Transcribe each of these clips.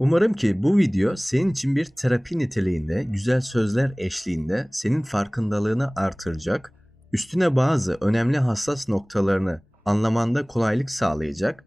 Umarım ki bu video senin için bir terapi niteliğinde, güzel sözler eşliğinde senin farkındalığını artıracak, üstüne bazı önemli hassas noktalarını anlamanda kolaylık sağlayacak,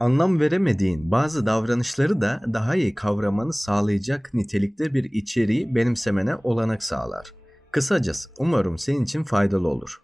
anlam veremediğin bazı davranışları da daha iyi kavramanı sağlayacak nitelikte bir içeriği benimsemene olanak sağlar. Kısacası umarım senin için faydalı olur.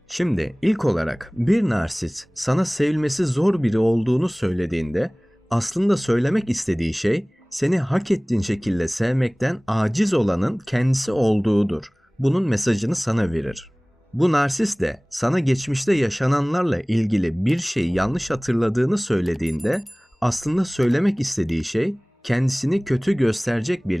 Şimdi ilk olarak bir narsist sana sevilmesi zor biri olduğunu söylediğinde aslında söylemek istediği şey seni hak ettiğin şekilde sevmekten aciz olanın kendisi olduğudur. Bunun mesajını sana verir. Bu narsist de sana geçmişte yaşananlarla ilgili bir şeyi yanlış hatırladığını söylediğinde aslında söylemek istediği şey kendisini kötü gösterecek bir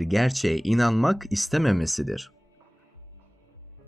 gerçeğe inanmak istememesidir.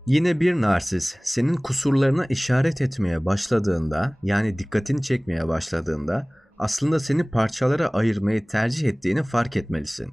Yine bir narsis senin kusurlarına işaret etmeye başladığında yani dikkatini çekmeye başladığında aslında seni parçalara ayırmayı tercih ettiğini fark etmelisin.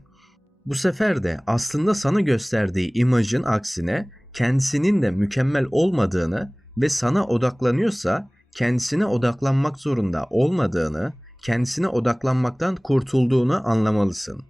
Bu sefer de aslında sana gösterdiği imajın aksine kendisinin de mükemmel olmadığını ve sana odaklanıyorsa kendisine odaklanmak zorunda olmadığını, kendisine odaklanmaktan kurtulduğunu anlamalısın.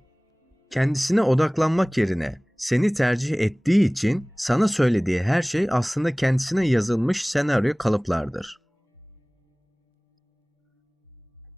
Kendisine odaklanmak yerine seni tercih ettiği için sana söylediği her şey aslında kendisine yazılmış senaryo kalıplardır.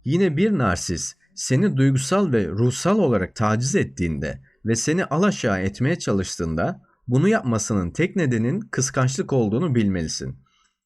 Yine bir narsis seni duygusal ve ruhsal olarak taciz ettiğinde ve seni alaşağı etmeye çalıştığında bunu yapmasının tek nedenin kıskançlık olduğunu bilmelisin.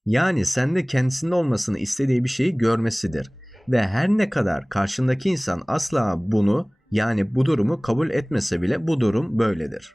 Yani sende kendisinde olmasını istediği bir şeyi görmesidir ve her ne kadar karşındaki insan asla bunu yani bu durumu kabul etmese bile bu durum böyledir.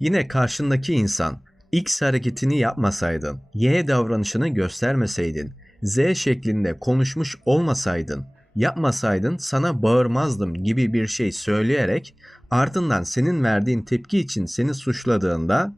Yine karşındaki insan X hareketini yapmasaydın, Y davranışını göstermeseydin, Z şeklinde konuşmuş olmasaydın, yapmasaydın sana bağırmazdım gibi bir şey söyleyerek ardından senin verdiğin tepki için seni suçladığında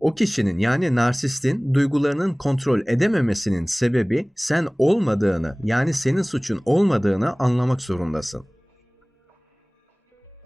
o kişinin yani narsistin duygularının kontrol edememesinin sebebi sen olmadığını yani senin suçun olmadığını anlamak zorundasın.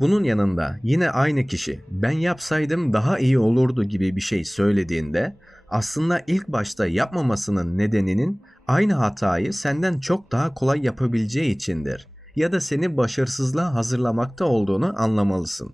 Bunun yanında yine aynı kişi ben yapsaydım daha iyi olurdu gibi bir şey söylediğinde aslında ilk başta yapmamasının nedeninin aynı hatayı senden çok daha kolay yapabileceği içindir ya da seni başarısızlığa hazırlamakta olduğunu anlamalısın.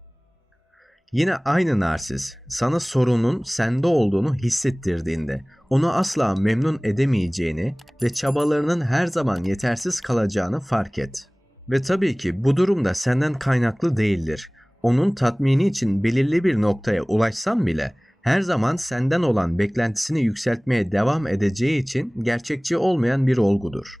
Yine aynı narsis sana sorunun sende olduğunu hissettirdiğinde onu asla memnun edemeyeceğini ve çabalarının her zaman yetersiz kalacağını fark et. Ve tabii ki bu durumda senden kaynaklı değildir. Onun tatmini için belirli bir noktaya ulaşsan bile her zaman senden olan beklentisini yükseltmeye devam edeceği için gerçekçi olmayan bir olgudur.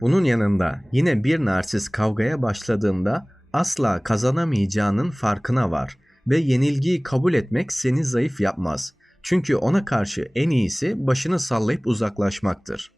Bunun yanında yine bir narsist kavgaya başladığında asla kazanamayacağının farkına var ve yenilgiyi kabul etmek seni zayıf yapmaz. Çünkü ona karşı en iyisi başını sallayıp uzaklaşmaktır.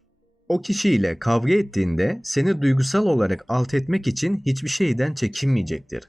O kişiyle kavga ettiğinde seni duygusal olarak alt etmek için hiçbir şeyden çekinmeyecektir.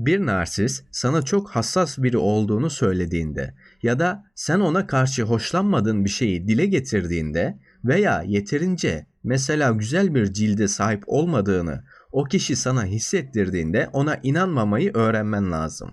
Bir narsis sana çok hassas biri olduğunu söylediğinde ya da sen ona karşı hoşlanmadığın bir şeyi dile getirdiğinde veya yeterince mesela güzel bir cilde sahip olmadığını o kişi sana hissettirdiğinde ona inanmamayı öğrenmen lazım.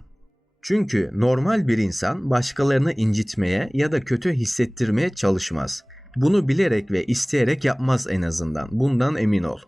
Çünkü normal bir insan başkalarını incitmeye ya da kötü hissettirmeye çalışmaz. Bunu bilerek ve isteyerek yapmaz en azından. Bundan emin ol.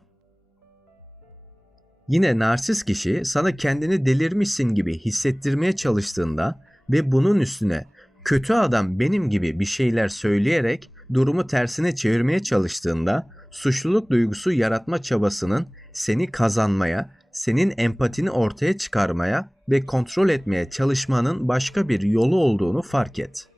Yine narsist kişi sana kendini delirmişsin gibi hissettirmeye çalıştığında ve bunun üstüne kötü adam benim gibi bir şeyler söyleyerek durumu tersine çevirmeye çalıştığında suçluluk duygusu yaratma çabasının seni kazanmaya, senin empatini ortaya çıkarmaya ve kontrol etmeye çalışmanın başka bir yolu olduğunu fark et.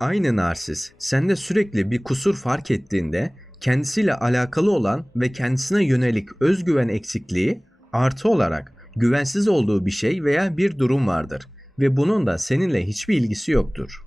Aynı narsis sende sürekli bir kusur fark ettiğinde kendisiyle alakalı olan ve kendisine yönelik özgüven eksikliği artı olarak güvensiz olduğu bir şey veya bir durum vardır ve bunun da seninle hiçbir ilgisi yoktur.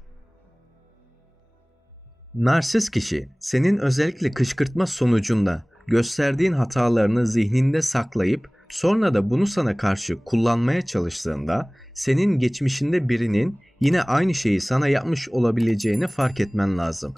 Narsist kişi senin özellikle kışkırtma sonucunda gösterdiğin hatalarını zihninde saklayıp sonra da bunu sana karşı kullanmaya çalıştığında senin geçmişinde birinin yine aynı şeyi sana yapmış olabileceğini fark etmen lazım.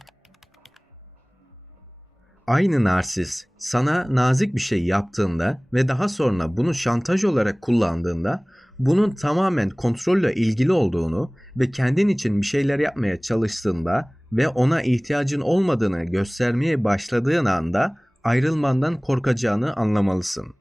Aynı narsis sana nazik bir şey yaptığında ve daha sonra bunu şantaj olarak kullandığında bunun tamamen kontrolle ilgili olduğunu ve kendin için bir şeyler yapmaya çalıştığında ve ona ihtiyacın olmadığını göstermeye başladığın anda ayrılmandan korkacağını anlamalısın.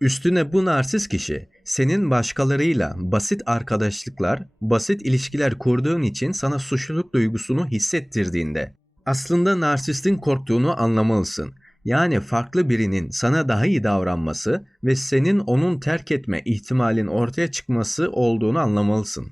Üstüne bu narsist kişi senin başkalarıyla basit arkadaşlıklar, basit ilişkiler kurduğun için sana suçluluk duygusunu hissettirdiğinde aslında narsistin korktuğunu anlamalısın. Yani farklı birinin sana daha iyi davranması ve senin onun terk etme ihtimalin ortaya çıkması olduğunu anlamalısın.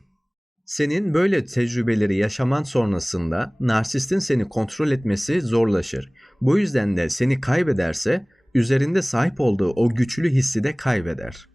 Senin böyle tecrübeleri yaşaman sonrasında narsistin seni kontrol etmesi zorlaşır. Bu yüzden de seni kaybederse üzerinde sahip olduğu o güçlü hissi de kaybeder.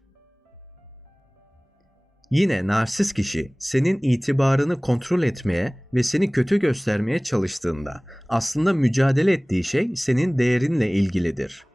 Yine narsist kişi senin itibarını kontrol etmeye ve seni kötü göstermeye çalıştığında aslında mücadele ettiği şey senin değerinle ilgilidir.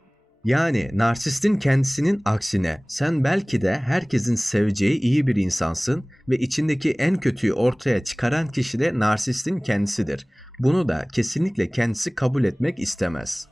Yani narsistin kendisinin aksine sen belki de herkesin seveceği iyi bir insansın ve içindeki en kötüyü ortaya çıkaran kişi de narsistin kendisidir. Bunu da kesinlikle kendisi kabul etmek istemez.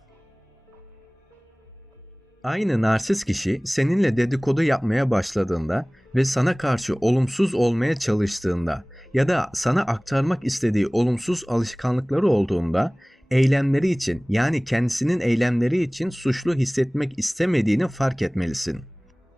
Aynı narsist kişi seninle dedikodu yapmaya başladığında ve sana karşı olumsuz olmaya çalıştığında ya da sana aktarmak istediği olumsuz alışkanlıkları olduğunda eylemleri için yani kendisinin eylemleri için suçlu hissetmek istemediğini fark etmelisin.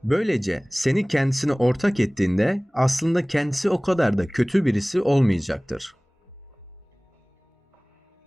Böylece seni kendisine ortak ettiğinde aslında kendisi o kadar da kötü birisi olmayacaktır.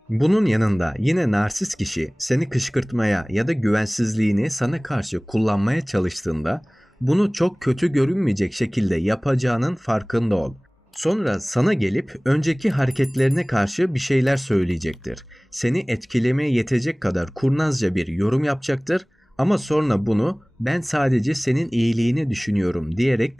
Bunun yanında yine narsist kişi seni kışkırtmaya ya da güvensizliğini sana karşı kullanmaya çalıştığında bunu çok kötü görünmeyecek şekilde yapacağının farkında ol. Sonra sana gelip önceki hareketlerine karşı bir şeyler söyleyecektir. Seni etkilemeye yetecek kadar kurnazca bir yorum yapacaktır ama sonra bunu ben sadece senin iyiliğini düşünüyorum diyerek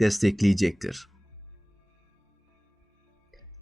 destekleyecektir.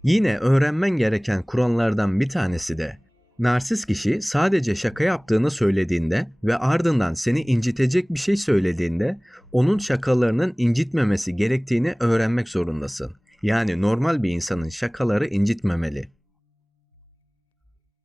Yine öğrenmen gereken kuranlardan bir tanesi de narsist kişi sadece şaka yaptığını söylediğinde ve ardından seni incitecek bir şey söylediğinde onun şakalarının incitmemesi gerektiğini öğrenmek zorundasın. Yani normal bir insanın şakaları incitmemeli.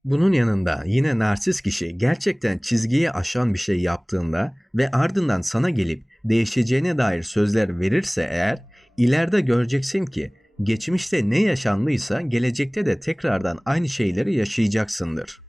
Bunun yanında yine narsist kişi gerçekten çizgiyi aşan bir şey yaptığında ve ardından sana gelip değişeceğine dair sözler verirse eğer ileride göreceksin ki geçmişte ne yaşandıysa gelecekte de tekrardan aynı şeyleri yaşayacaksındır.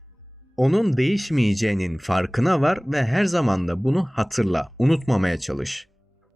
Onun değişmeyeceğinin farkına var ve her zaman da bunu hatırla, unutmamaya çalış.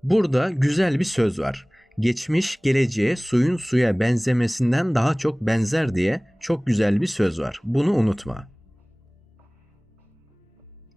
Burada güzel bir söz var. Geçmiş geleceğe suyun suya benzemesinden daha çok benzer diye çok güzel bir söz var. Bunu unutma.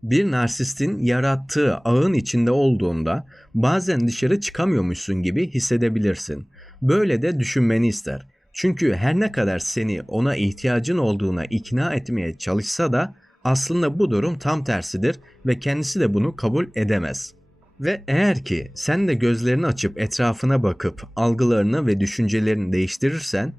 Bir narsistin yarattığı ağın içinde olduğunda bazen dışarı çıkamıyormuşsun gibi hissedebilirsin. Böyle de düşünmeni ister. Çünkü her ne kadar seni ona ihtiyacın olduğuna ikna etmeye çalışsa da aslında bu durum tam tersidir ve kendisi de bunu kabul edemez. Ve eğer ki sen de gözlerini açıp etrafına bakıp algılarını ve düşüncelerini değiştirirsen,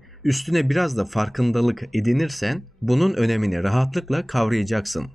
üstüne biraz da farkındalık edinirsen bunun önemini rahatlıkla kavrayacaksın.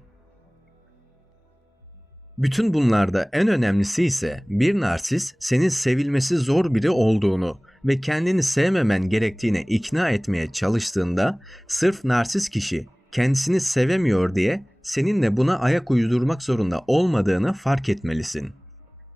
Bütün bunlarda en önemlisi ise bir narsis senin sevilmesi zor biri olduğunu ve kendini sevmemen gerektiğine ikna etmeye çalıştığında sırf narsis kişi kendisini sevemiyor diye seninle buna ayak uydurmak zorunda olmadığını fark etmelisin.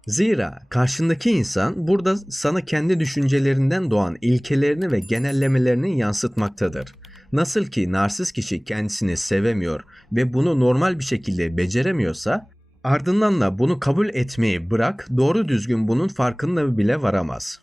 Zira karşındaki insan burada sana kendi düşüncelerinden doğan ilkelerini ve genellemelerini yansıtmaktadır. Nasıl ki narsist kişi kendisini sevemiyor ve bunu normal bir şekilde beceremiyorsa ardından da bunu kabul etmeyi bırak doğru düzgün bunun farkında bile varamaz.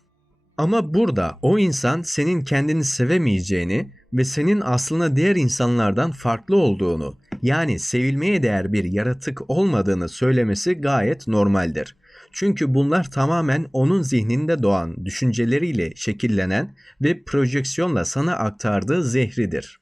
Ama burada o insan senin kendini sevemeyeceğini ve senin aslında diğer insanlardan farklı olduğunu, yani sevilmeye değer bir yaratık olmadığını söylemesi gayet normaldir. Çünkü bunlar tamamen onun zihninde doğan düşünceleriyle şekillenen ve projeksiyonla sana aktardığı zehridir.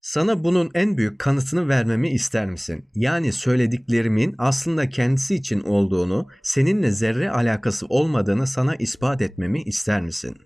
Sana bunun en büyük kanıtını vermemi ister misin? Yani söylediklerimin aslında kendisi için olduğunu, seninle zerre alakası olmadığını sana ispat etmemi ister misin?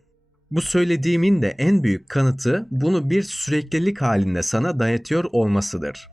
Bu söylediğimin de en büyük kanıtı bunu bir süreklilik halinde sana dayatıyor olmasıdır.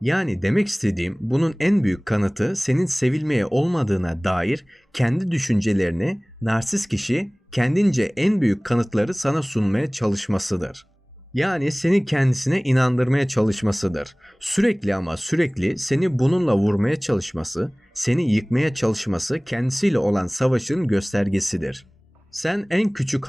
Yani demek istediğim bunun en büyük kanıtı senin sevilmeye olmadığına dair kendi düşüncelerini narsist kişi kendince en büyük kanıtları sana sunmaya çalışmasıdır. Yani seni kendisine inandırmaya çalışmasıdır. Sürekli ama sürekli seni bununla vurmaya çalışması, seni yıkmaya çalışması kendisiyle olan savaşın göstergesidir. Sen en küçük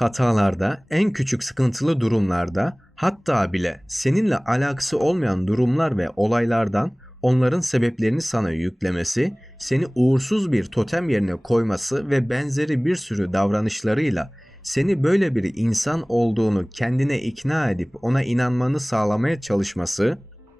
hatalarda, en küçük sıkıntılı durumlarda, hatta bile seninle alakası olmayan durumlar ve olaylardan onların sebeplerini sana yüklemesi, seni uğursuz bir totem yerine koyması ve benzeri bir sürü davranışlarıyla seni böyle bir insan olduğunu kendine ikna edip ona inanmanı sağlamaya çalışması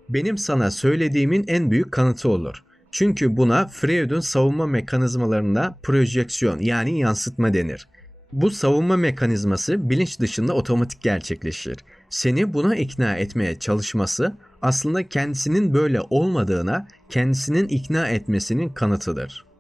benim sana söylediğimin en büyük kanıtı olur. Çünkü buna Freud'un savunma mekanizmalarına projeksiyon yani yansıtma denir. Bu savunma mekanizması bilinç dışında otomatik gerçekleşir. Seni buna ikna etmeye çalışması aslında kendisinin böyle olmadığına, kendisinin ikna etmesinin kanıtıdır.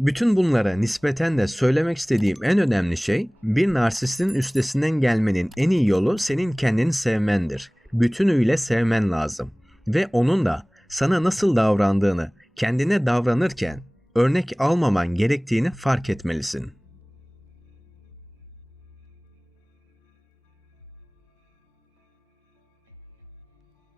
Bütün bunlara nispeten de söylemek istediğim en önemli şey bir narsistin üstesinden gelmenin en iyi yolu senin kendini sevmendir. Bütünüyle sevmen lazım ve onun da sana nasıl davrandığını kendine davranırken örnek almaman gerektiğini fark etmelisin.